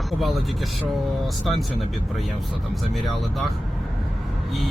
Рахували тільки що станцію на підприємство, там заміряли дах. І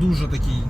дуже такий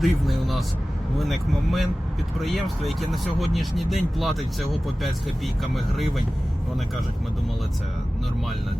дивний у нас виник момент підприємства, яке на сьогоднішній день платить всього по 5 з копійками гривень. Вони кажуть, ми думали, це нормальна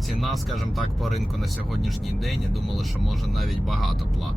ціна, скажімо так, по ринку на сьогоднішній день. І думали, що може навіть багато платимо.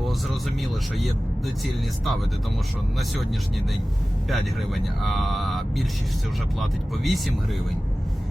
То зрозуміли, що є доцільність ставити, тому що на сьогоднішній день 5 гривень, а більшість вже платить по 8 гривень.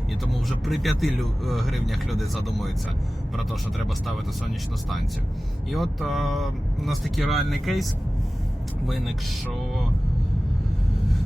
І тому вже при 5 е, гривнях люди задумуються про те, що треба ставити сонячну станцію. І от е, у нас такий реальний кейс виник, що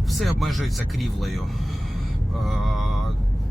все обмежується крівлею. Е,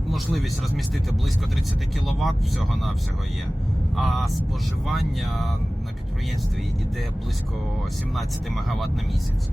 можливість розмістити близько 30 кВт всього-навсього є. А споживання на підприємстві йде близько 17 МВт на місяць.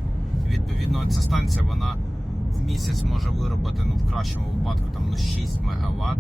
Відповідно, ця станція вона в місяць може виробити ну, в кращому випадку там, ну, 6 МВт.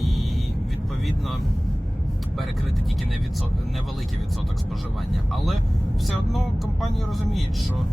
І відповідно перекрити тільки невеликий відсоток споживання. Але все одно компанії розуміють, що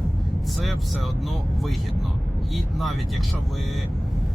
це все одно вигідно. І навіть якщо ви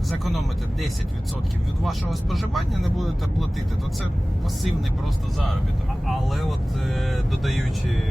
зекономите 10% від вашого споживання, не будете платити, то це пасивний просто заробіток. Але от е, додаючи,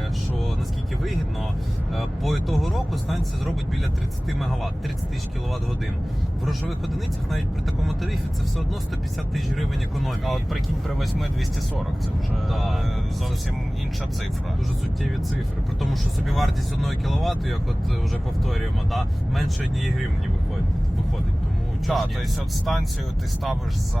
що наскільки вигідно, е, по ітогу року станція зробить біля 30 МВт, 30 тисяч кВт годин. В грошових одиницях навіть при такому тарифі це все одно 150 тисяч гривень економії. А от прикинь, при 8 240 це вже Да. зовсім інша цифра. Дуже суттєві цифри. При тому, що собі вартість 1 кВт, як от е, вже повторюємо, да, менше однієї гривні виходить. виходить. Тому чого Так, тобто от станцію ти ставиш за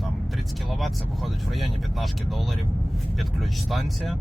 там, 30 кВт, це виходить в районі 15 доларів під ключ станція.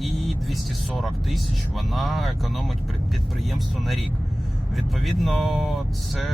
І 240 тисяч вона економить підприємство на рік. Відповідно, це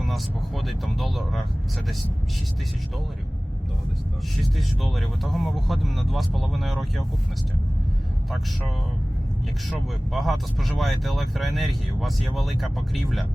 у нас виходить там в доларах, це десь 6 тисяч доларів. Да, десь так. 6 тисяч доларів. І того ми виходимо на 2,5 роки окупності. Так що, якщо ви багато споживаєте електроенергії, у вас є велика покрівля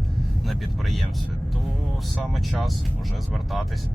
на підприємстві, то саме час вже звертатись